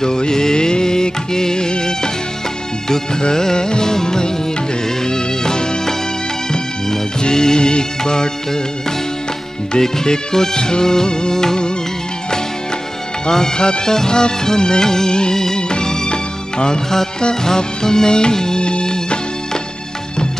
तिम्रो एक दुख मैले। नजिकबाट देखेको छु आँखा त आफ्नै आँखा त आफ्नै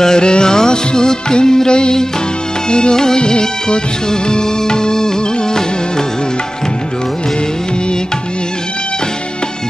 तर आँसु तिम्रै रोएको छु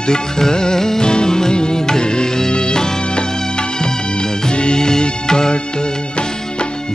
दुःख मैले। नजिकबाट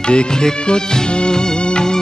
देखेको छु।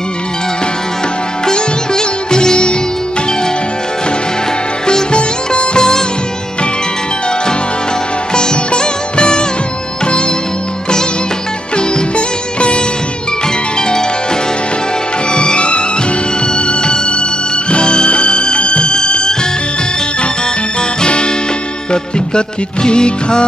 कति कति तिखा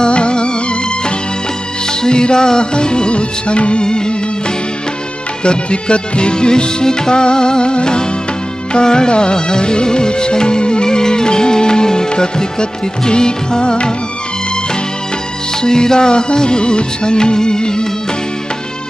सुइराहरू छन्। कति कति विषका काँडाहरू छन्। कति कति तिखा सुइराहरू छन्।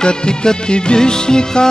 कति कति विषका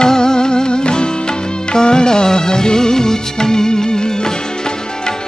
काँडाहरू छन्।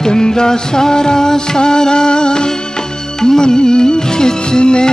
तिम्रा सारा सारा मन खिच्ने।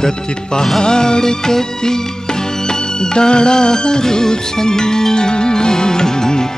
कति पहाड कति डाँडाहरू छन्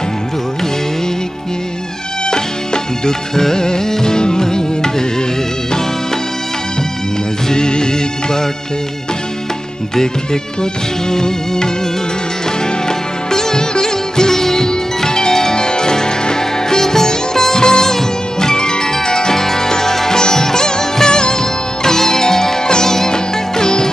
तिम्रो एक दुःख मैले नजिकबाट देखेको छु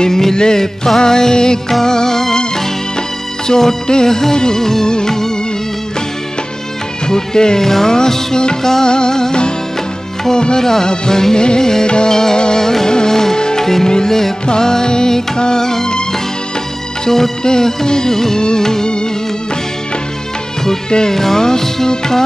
तिमीले पाएका चोटहरू फुटे आँसुका फोहरा बनेर तिमीले पाएका चोटहरू फुटे आँसुका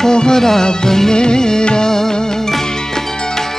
फोहरा बनेर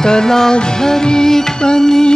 तलाभरि पनि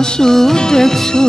आँसु देख्छु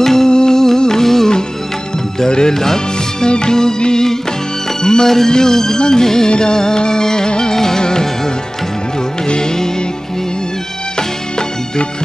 डर लाग्छ डुबी मर्ल्यौ भनेर तिम्रो एक दुःख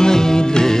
मैले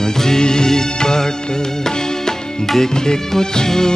नजिकबाट देखेको छु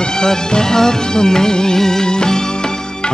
आँखा त आफ्नै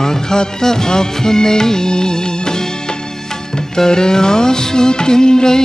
आँखा त आफ्नै तर आँसु तिम्रै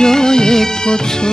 रोएको छु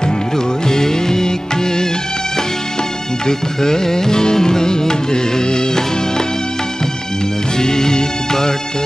तिम्रो एक दुःख मैले नजिकबाट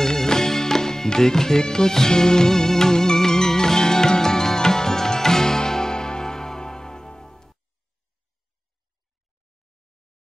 देखेको छु